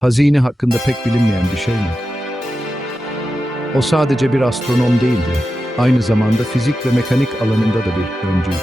Hazine hakkında pek bilinmeyen bir şey mi? O sadece bir astronom değildi. Aynı zamanda fizik ve mekanik alanında da bir öncüydü.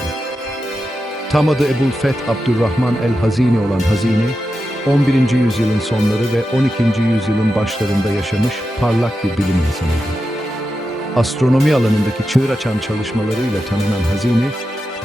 Tam adı Ebul Feth Abdurrahman el-Hazini olan Hazini, 11. yüzyılın sonları ve 12. yüzyılın başlarında yaşamış parlak bir bilim insanıydı. Astronomi alanındaki çığır açan çalışmalarıyla tanınan Hazini,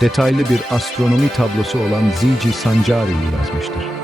detaylı bir astronomi tablosu olan Zici Sancari'yi yazmıştır.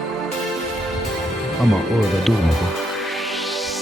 Ama orada durmadı.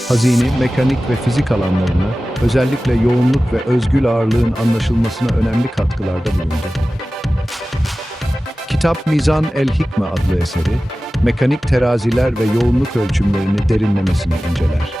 Hazini, mekanik ve fizik alanlarına, özellikle yoğunluk ve özgül ağırlığın anlaşılmasına önemli katkılarda bulundu. Kitap Mizan el-Hikme adlı eseri, mekanik teraziler ve yoğunluk ölçümlerini derinlemesine inceler.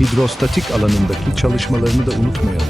Hidrostatik alanındaki çalışmalarını da unutmayalım.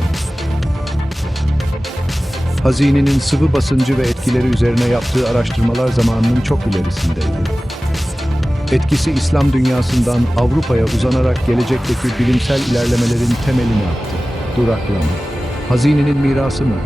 Hazinenin sıvı basıncı ve etkileri üzerine yaptığı araştırmalar zamanının çok ilerisindeydi. Etkisi İslam dünyasından Avrupa'ya uzanarak gelecekteki bilimsel ilerlemelerin temelini attı. Duraklama. Hazinenin mirası mı?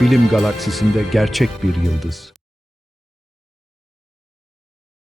Bilim galaksisinde gerçek bir yıldız.